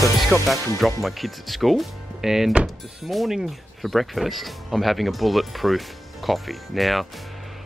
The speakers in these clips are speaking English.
So I just got back from dropping my kids at school and this morning for breakfast I'm having a bulletproof coffee. Now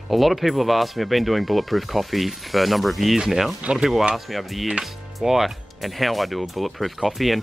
a lot of people have asked me, I've been doing bulletproof coffee for a number of years now. A lot of people asked me over the years why and how I do a bulletproof coffee and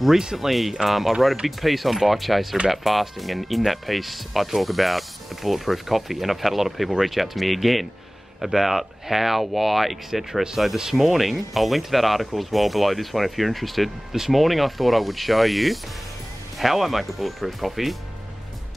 recently um, I wrote a big piece on Bike Chaser about fasting and in that piece I talk about the bulletproof coffee and I've had a lot of people reach out to me again about how, why, etc. So this morning, I'll link to that article as well below this one if you're interested. This morning I thought I would show you how I make a bulletproof coffee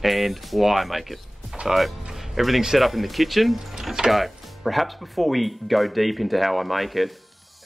and why I make it. So everything's set up in the kitchen, let's go. Perhaps before we go deep into how I make it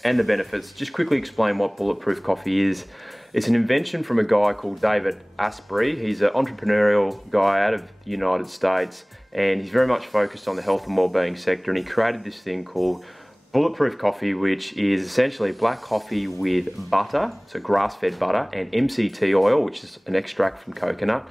and the benefits, just quickly explain what bulletproof coffee is. It's an invention from a guy called David Asprey. He's an entrepreneurial guy out of the United States and he's very much focused on the health and well-being sector and he created this thing called Bulletproof Coffee which is essentially black coffee with butter, so grass-fed butter and MCT oil which is an extract from coconut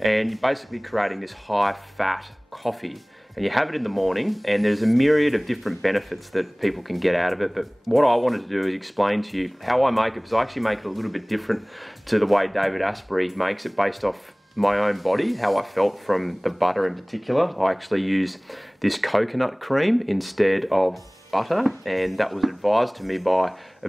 and you're basically creating this high-fat coffee and you have it in the morning and there's a myriad of different benefits that people can get out of it but what I wanted to do is explain to you how I make it because I actually make it a little bit different to the way David Asprey makes it based off my own body, how I felt from the butter in particular. I actually use this coconut cream instead of butter, and that was advised to me by a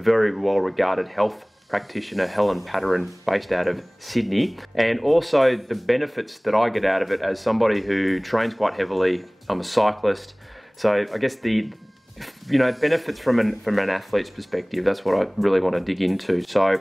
very well regarded health practitioner, Helen Patterson, based out of Sydney. And also the benefits that I get out of it as somebody who trains quite heavily. I'm a cyclist. So I guess the you know benefits from an from an athlete's perspective, that's what I really want to dig into. So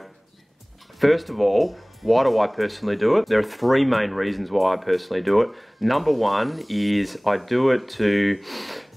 first of all, why do I personally do it? There are three main reasons why I personally do it. Number one is I do it to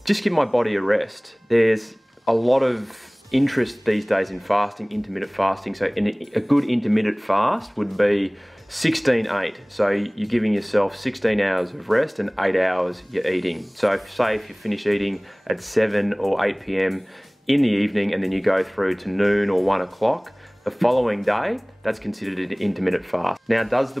just give my body a rest. There's a lot of interest these days in fasting, intermittent fasting. So a good intermittent fast would be 16-8. So you're giving yourself 16 hours of rest and eight hours you're eating. So say if you finish eating at 7 or 8 p.m. in the evening and then you go through to noon or 1 o'clock, the following day, that's considered an intermittent fast. Now, does the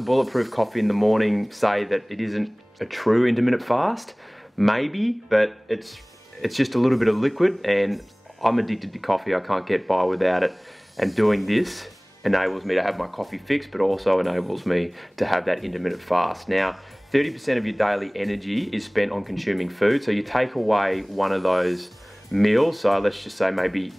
bulletproof coffee in the morning say that it isn't a true intermittent fast? Maybe, but it's it's just a little bit of liquid and I'm addicted to coffee. I can't get by without it. And doing this enables me to have my coffee fixed, but also enables me to have that intermittent fast. Now, 30% of your daily energy is spent on consuming food. So you take away one of those meals. So let's just say maybe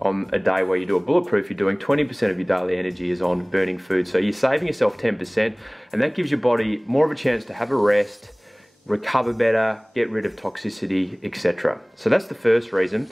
on a day where you do a bulletproof, you're doing 20% of your daily energy is on burning food. So you're saving yourself 10%, and that gives your body more of a chance to have a rest, recover better, get rid of toxicity, etc. So that's the first reason.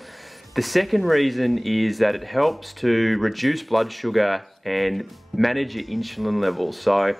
The second reason is that it helps to reduce blood sugar and manage your insulin levels. So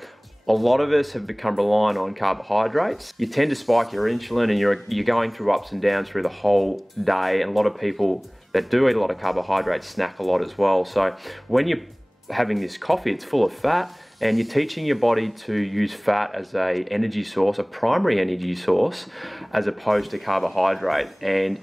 a lot of us have become reliant on carbohydrates. You tend to spike your insulin and you're, you're going through ups and downs through the whole day. And a lot of people that do eat a lot of carbohydrates snack a lot as well. So when you're having this coffee, it's full of fat and you're teaching your body to use fat as a energy source, a primary energy source, as opposed to carbohydrate. And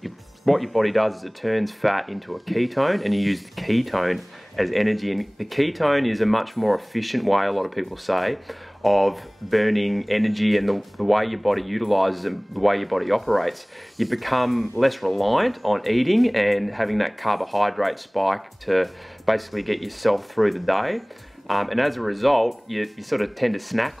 what your body does is it turns fat into a ketone and you use the ketone as energy. And the ketone is a much more efficient way, a lot of people say, of burning energy and the, the, way your body utilizes and the way your body operates, you become less reliant on eating and having that carbohydrate spike to basically get yourself through the day. Um, and as a result, you, you sort of tend to snack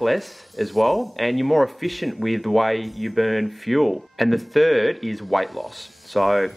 less as well, and you're more efficient with the way you burn fuel. And the third is weight loss. So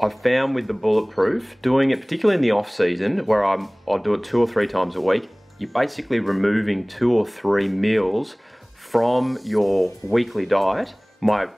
I've found with the Bulletproof, doing it particularly in the off season, where I'm, I'll do it two or three times a week, you're basically removing two or three meals from your weekly diet. My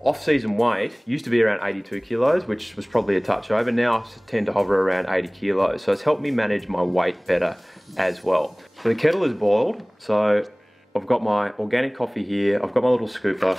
off-season weight used to be around 82 kilos, which was probably a touch over. Now I tend to hover around 80 kilos. So it's helped me manage my weight better as well. So the kettle is boiled. So I've got my organic coffee here. I've got my little scooper.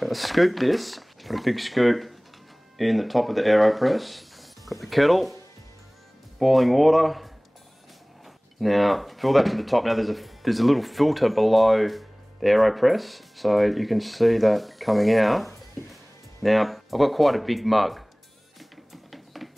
Gonna scoop this, put a big scoop in the top of the AeroPress. Got the kettle, boiling water, now, fill that to the top. Now there's a, there's a little filter below the AeroPress, so you can see that coming out. Now, I've got quite a big mug,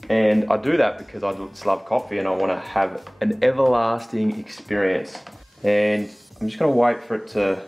and I do that because I just love coffee and I want to have an everlasting experience. And I'm just going to wait for it to,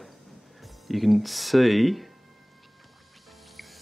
you can see,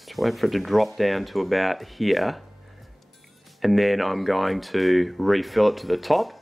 just wait for it to drop down to about here. And then I'm going to refill it to the top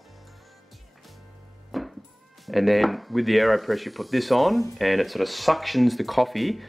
And then with the AeroPress, you put this on and it sort of suctions the coffee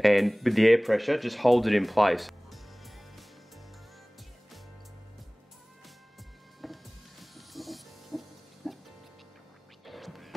and with the air pressure, just holds it in place.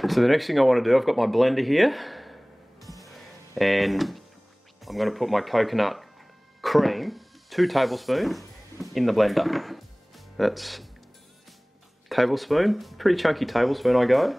So the next thing I want to do, I've got my blender here and I'm going to put my coconut cream, two tablespoons, in the blender. That's tablespoon, pretty chunky tablespoon I go.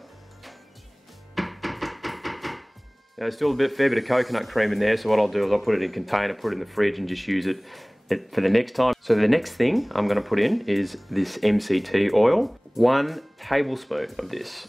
Now there's still a bit, fair bit of coconut cream in there, so what I'll do is I'll put it in a container, put it in the fridge and just use it for the next time. So the next thing I'm gonna put in is this MCT oil. One tablespoon of this.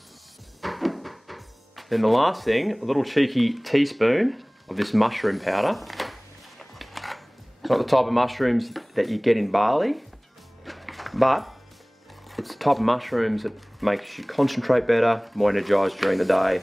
Then the last thing, a little cheeky teaspoon of this mushroom powder. It's not the type of mushrooms that you get in Bali, but it's the type of mushrooms that makes you concentrate better, more energized during the day,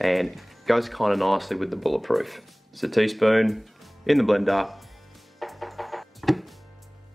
and Goes kind of nicely with the bulletproof. It's a teaspoon in the blender.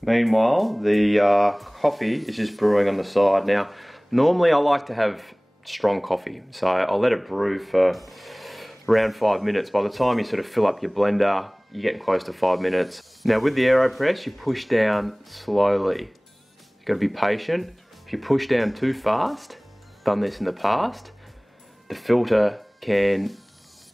Meanwhile, the uh, coffee is just brewing on the side. Now, normally I like to have strong coffee, so I'll let it brew for around five minutes. By the time you sort of fill up your blender, you're getting close to five minutes. Now with the AeroPress, you push down slowly. You've got to be patient. If you push down too fast, done this in the past, the filter can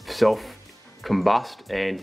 self combust and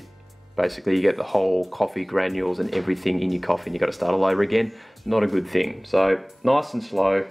basically you get the whole coffee granules and everything in your coffee and you got to start all over again. Not a good thing. So nice and slow.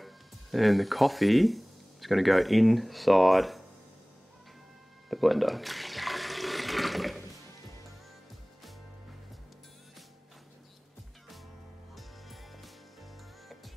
And the coffee is going to go inside the blender.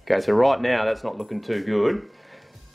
Okay, so right now that's not looking too good.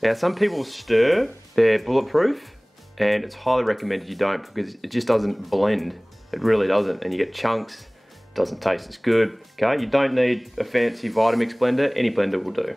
Now some people stir their bulletproof and it's highly recommended you don't because it just doesn't blend. It really doesn't, and you get chunks, doesn't taste as good. Okay, you don't need a fancy Vitamix blender, any blender will do.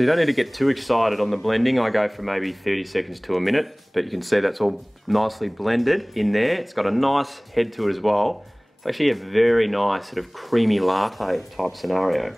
So you don't need to get too excited on the blending. I go for maybe 30 seconds to a minute, but you can see that's all nicely blended in there. It's got a nice head to it as well. It's actually a very nice sort of creamy latte type scenario.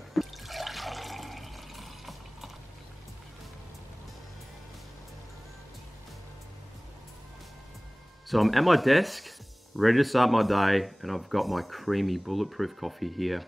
So I'm at my desk, ready to start my day, and I've got my creamy bulletproof coffee here.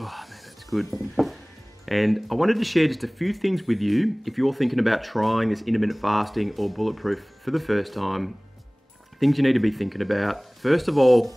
Oh man, that's good. And I wanted to share just a few things with you if you're thinking about trying this intermittent fasting or bulletproof for the first time. Things you need to be thinking about. First of all,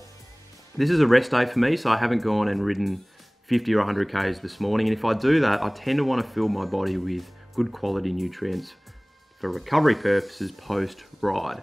this is a rest day for me, so I haven't gone and ridden 50 or 100 Ks this morning. And if I do that, I tend to want to fill my body with good quality nutrients for recovery purposes post ride.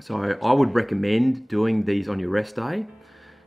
So I would recommend doing these on your rest day.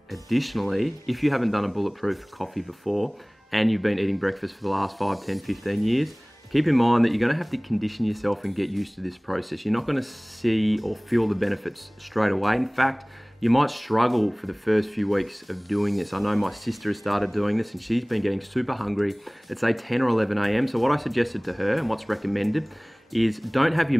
Additionally, if you haven't done a bulletproof coffee before and you've been eating breakfast for the last 5, 10, 15 years, keep in mind that you're gonna to have to condition yourself and get used to this process. You're not gonna see or feel the benefits straight away. In fact, you might struggle for the first few weeks of doing this. I know my sister has started doing this and she's been getting super hungry at say 10 or 11 a.m. So what I suggested to her and what's recommended is don't have your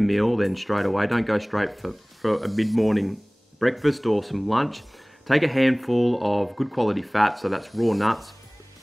meal then straight away. Don't go straight for, for a mid-morning breakfast or some lunch. Take a handful of good quality fat, so that's raw nuts,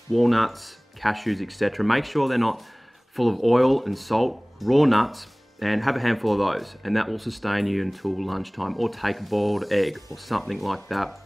walnuts, cashews, etc. Make sure they're not full of oil and salt. Raw nuts, and have a handful of those and that will sustain you until lunchtime or take a boiled egg or something like that.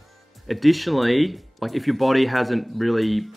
Additionally, like if your body hasn't really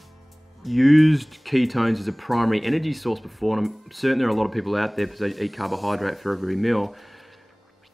used ketones as a primary energy source before, and I'm certain there are a lot of people out there because they eat carbohydrate for every meal,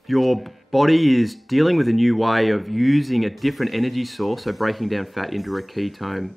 your body is dealing with a new way of using a different energy source, so breaking down fat into a ketone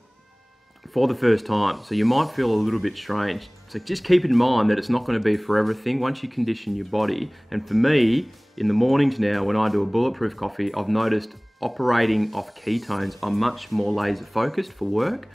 for the first time. So you might feel a little bit strange. So just keep in mind that it's not gonna be for everything once you condition your body. And for me, in the mornings now, when I do a bulletproof coffee, I've noticed operating off ketones, I'm much more laser focused for work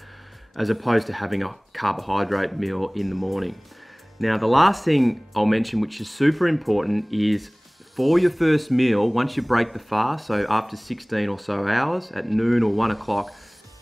as opposed to having a carbohydrate meal in the morning. Now, the last thing I'll mention, which is super important, is for your first meal, once you break the fast, so after 16 or so hours at noon or one o'clock,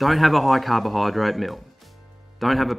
don't have a high carbohydrate meal. Don't have a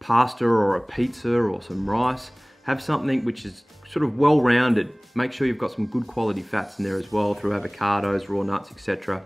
pasta or a pizza or some rice. Have something which is sort of well-rounded. Make sure you've got some good quality fats in there as well through avocados, raw nuts, etc.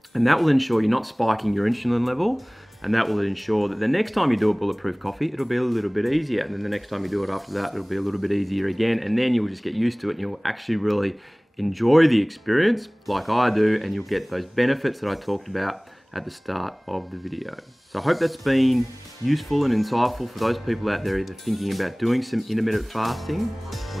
And that will ensure you're not spiking your insulin level and that will ensure that the next time you do a bulletproof coffee, it'll be a little bit easier. And then the next time you do it after that, it'll be a little bit easier again. And then you'll just get used to it and you'll actually really enjoy the experience like I do and you'll get those benefits that I talked about at the start of the video. So I hope that's been useful and insightful for those people out there either thinking about doing some intermittent fasting or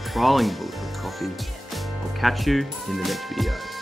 trialing bulletproof coffee. I'll catch you in the next video.